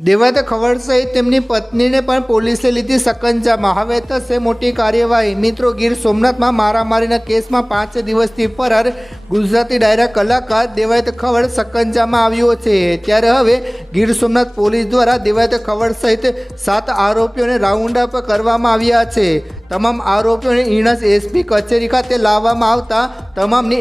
દેવાત ખબર સહિત તેમની પત્નીને પણ પોલીસે લીધી સકંજામાં હવે થશે મોટી કાર્યવાહી. મિત્રો, ગીર સોમનાથમાં મારામારીના કેસમાં પાંચ દિવસથી ફરાર ગુજરાતી ડાયરા કલાકાર દેવાયત ખવડ સકંજામાં આવ્યો છે. ત્યારે હવે ગીર સોમનાથ પોલીસ દ્વારા દેવાયત ખવડ સહિત સાત આરોપીઓને રાઉન્ડ અપ કરવામાં આવ્યા છે. તમામ આરોપીઓને ઈણસ એસપી કચેરી ખાતે લાવવામાં આવતા તમામની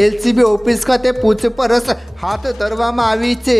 એલસીબી ઓફિસ ખાતે પૂછપરછ હાથ ધરવામાં આવી છે.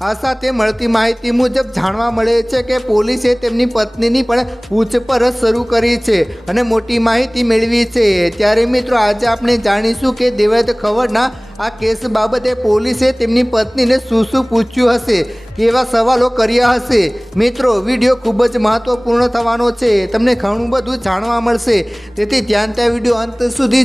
આ સાથે મળતી માહિતી મુજબ જાણવા મળે છે કે પોલીસે તેમની પત્નીની પણ પૂછપરછ શરૂ કરી છે અને મોટી માહિતી મેળવી છે. ત્યારે મિત્રો, આજે આપણે જાણીશું કે દેવાયત ખબરના આ કેસ બાબતે પોલીસે તેમની પત્નીને શું શું પૂછ્યું હશે. કેવા સવાલો કર્યા હશે? મિત્રો, વીડિયો ખૂબ જ મહત્વપૂર્ણ થવાનો છે. તમને ઘણું બધું જાણવા મળશે. તેથી ધ્યાન ત્યાં વીડિયો અંત સુધી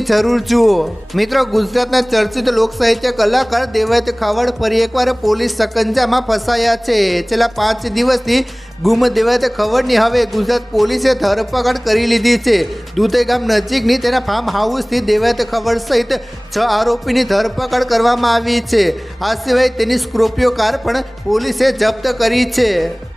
જરૂર જુઓ. મિત્રો, ગુજરાતના ચર્ચિત લોકસાહિત્ય કલાકાર દેવાયત ખાવડ ફરી એકવાર પોલીસ સકંજામાં ફસાયા છે. છેલ્લા પાંચ દિવસથી ગુમ દેવાયત ખબરની હવે ગુજરાત પોલીસે ધરપકડ કરી લીધી છે. દુધઈ ગામ નજીકની તેના ફાર્મ હાઉસથી દેવાયત ખબર સહિત છ આરોપીની ધરપકડ કરવામાં આવી છે. આ સિવાય તેની સ્કોર્પિયો કાર પણ પોલીસે જપ્ત કરી છે.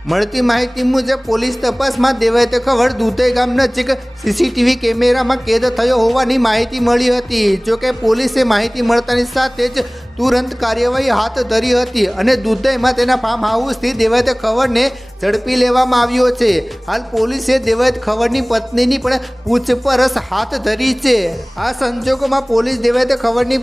મળતી માહિતી મુજબ, પોલીસ તપાસમાં દેવાયત ખબર દુધઈ ગામ નજીક સીસીટીવી કેમેરામાં કેદ થયો હોવાની માહિતી મળી હતી. જોકે પોલીસે માહિતી મળતાની સાથે જ તુરંત કાર્યવાહી હાથ ધરી હતી અને દુધઈમાં તેના ફાર્મ હાઉસથી દેવાયત ખબરને ઝડપી લેવામાં આવ્યો છે. હાલ પોલીસે દેવાયત ખબરની પત્નીની પણ પૂછપરછ હાથ ધરી છે. આ સંજોગોમાં પોલીસ દેવાયત ખબરની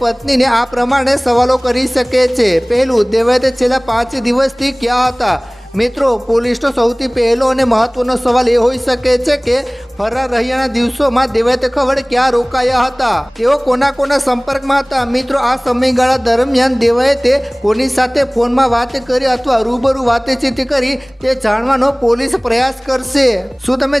પત્નીને આ પ્રમાણે સવાલો કરી શકે છે. પહેલું, દેવાયત છેલ્લા પાંચ દિવસથી ક્યાં હતા? મિત્રો પોલીસનો સૌથી પહેલો અને મહત્વનો સવાલ એ હોઈ શકે છે કે ફરાર રહ્યાના દિવસોમાં દેવાયત ખબર ક્યાં રોકાયા હતા? તેઓ કોના કોના સંપર્કમાં હતા? મિત્રો, આ સમયગાળા દરમિયાન દેવાયતે કોની સાથે ફોનમાં વાત કરી અથવા રૂબરૂ વાતચીત કરી તે જાણવાનો પોલીસ પ્રયાસ કરશે. શું તમે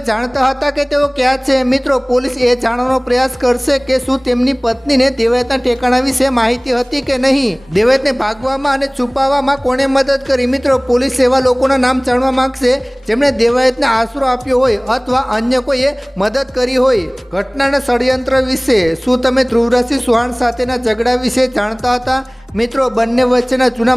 જાણતા હતા કે તેઓ ક્યાં છે? મિત્રો, પોલીસ એ જાણવાનો પ્રયાસ કરશે કે શું તેમની પત્નીને દેવાયતના ઠેકાણા વિશે માહિતી હતી કે નહીં? દેવાયતને ભાગવામાં અને છુપાવવામાં કોણે મદદ કરી? મિત્રો, પોલીસ એવા લોકોના નામ જાણવા માંગશે જેમણે દેવાયતને આશરો આપ્યો હોય અથવા અન્ય કોઈએ મદદ કરી હોય. ઘટનાના ષડયંત્ર વિશે શું તમે ધ્રુવરાશિ સુહાણ સાથેના ઝઘડા વિશે જાણતા હતા? મિત્રો, બંને વચ્ચેના જૂના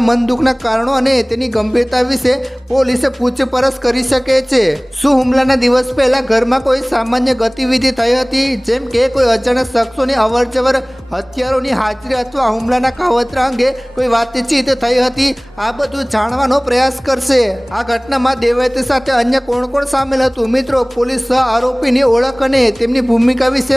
મન દુઃખના કારણો અને તેની ગંભીરતા વિશે પોલીસે પૂછપરછ કરી શકે છે. શું હુમલાના દિવસ પહેલા ઘરમાં કોઈ સામાન્ય ગતિવિધિ થઈ હતી? જેમ કે કોઈ અજાણ્યા શખ્સોની અવરજવર, હથિયારોની હાજરી અથવા હુમલાના કાવતરા અંગે કોઈ વાતચીત થઈ હતી? આ બધું જાણવાનો પ્રયાસ કરશે. આ ઘટનામાં દેવાયત સાથે અન્ય કોણ કોણ સામેલ હતું? મિત્રો, પોલીસ સહ આરોપીની ઓળખ અને તેમની ભૂમિકા વિશે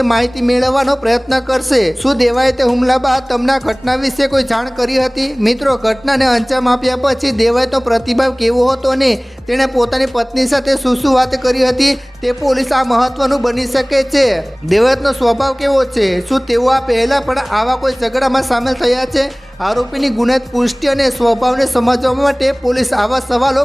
માહિતી મેળવવાનો પ્રયત્ન કરશે. શું દેવાયતે હુમલા બાદ તમને ઘટના વિશે કોઈ જાણ કરી હતી. મિત્રો, ઘટનાને અંજામ આપ્યા પછી દેવાયતનો પ્રતિભાવ કેવો હતો ને? તેણે પોતાની પત્ની સાથે શું શું વાત કરી હતી? તે પોલીસ આ મહત્વનું બની શકે છે. દેવાયતનો સ્વભાવ કેવો છે? શું તેઓ આ પહેલાં પણ આવા કોઈ ઝઘડામાં સામેલ થયા છે? આરોપીની ગુનાહિત પુષ્ટિ અને સ્વભાવને સમજવા માટે પોલીસ આવા સવાલો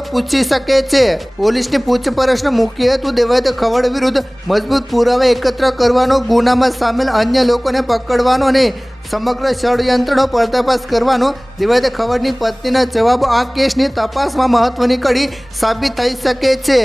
પૂછી શકે છે. પોલીસની પૂછપરછનો મુખ્ય હેતુ દેવાયત ખવડ વિરુદ્ધ મજબૂત પુરાવા એકત્ર કરવાનો, ગુનામાં સામેલ અન્ય લોકોને પકડવાનો અને સમગ્ર ષડયંત્રનો પર્દાફાશ કરવાનો દેવાયત ખબરની પત્નીના જવાબો આ કેસની તપાસમાં મહત્વની કડી સાબિત થઈ શકે છે.